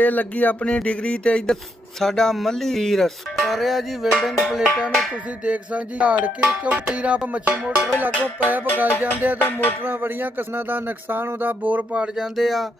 ਇਹ ਲੱਗੀ ਆਪਣੀ ਡਿਗਰੀ ਤੇ ਇੱਧਰ ਸਾਡਾ ਮੱਲੀ ਵੀਰ ਕਰ ਰਿਹਾ ਜੀ ਵੈਲਡਿੰਗ ਪਲੇਟਾਂ ਨੂੰ ਤੁਸੀਂ ਦੇਖ ਸਕਦੇ ਜੀ। ਝਾੜ ਕੇ ਕਿਉਂ ਤੀਰਾਂ ਆਪਾਂ ਮੱਛੀ ਮੋਟਰ ਲੱਗੋ ਪੈਪ ਗਲ ਜਾਂਦੇ ਆ ਤਾਂ ਮੋਟਰਾਂ ਬੜੀਆਂ ਕਿਸਮਾਂ ਦਾ ਨੁਕਸਾਨ ਹੁੰਦਾ, ਬੋਰ ਪਾੜ ਜਾਂਦੇ ਆ,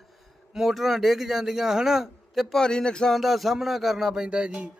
ਮੋਟਰਾਂ ਡਿੱਗ ਜਾਂਦੀਆਂ, ਹਨਾ? ਤੇ ਭਾਰੀ ਨੁਕਸਾਨ ਦਾ ਸਾਹਮਣਾ ਕਰਨਾ ਪੈਂਦਾ ਜੀ।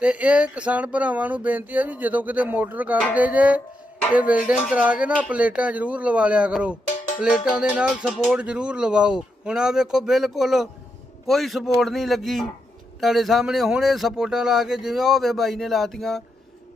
ਤੇ ਇਹ ਕਿਸਾਨ ਭਰਾਵਾਂ ਨੂੰ ਬੇਨਤੀ ਹੈ ਜੀ, ਜਦੋਂ ਕਿਤੇ ਮੋਟਰ ਕੱਢਦੇ ਜੇ, ਇਹ ਵੈਲਡਿੰਗ ਕਰਾ ਕੇ ਨਾ ਪਲੇਟਾਂ ਜ਼ਰੂਰ ਲਵਾ ਲਿਆ ਕਰੋ। ਪਲੇਟਾਂ ਦੇ ਨਾਲ ਸਪੋਰਟ ਜ਼ਰੂਰ ਲਵਾਓ। ਹੁਣ ਆ ਵੇਖੋ, ਬਿਲਕੁਲ ਕੋਈ ਸਪੋਰਟ ਨਹੀਂ ਲੱਗੀ। ਤੁਹਾਡੇ ਸਾਹਮਣੇ ਹੁਣ ਇਹ ਸਪੋਰਟਾਂ ਲਾ ਕੇ ਜਿਵੇਂ ਉਹ ਹੋਵੇ ਬਾਈ ਨੇ ਲਾਤੀਆਂ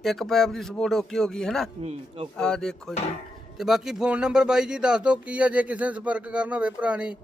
ਇੱਕ ਪੈਪ ਦੀ ਸਪੋਰਟ ਓਕੇ ਹੋ ਗਈ ਹੈ ਨਾ ਹੂੰ ਆ ਦੇਖੋ ਜੀ। ਤੇ ਬਾਕੀ ਫੋਨ ਨੰਬਰ ਬਾਈ ਜੀ ਦੱਸ ਦਿਓ ਕੀ ਆ ਜੇ ਕਿਸੇ ਨੇ ਸੰਪਰਕ ਕਰਨਾ ਹੋਵੇ ਨੇ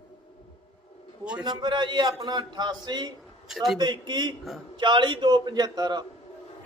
ਫੋਨ ਨੰਬਰ ਹੈ ਜੀ ਆਪਣਾ 88 721 40275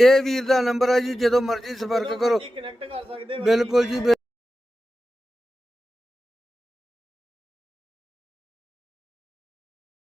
ਇਹ ਵੀਰ ਦਾ ਨੰਬਰ ਆ ਜੀ ਜਦੋਂ ਮਰਜ਼ੀ ਸੰਪਰਕ ਕਰੋ। ਜੀ ਕਨੈਕਟ ਕਰ ਸਕਦੇ ਹੋ ਬਿਲਕੁਲ ਜੀ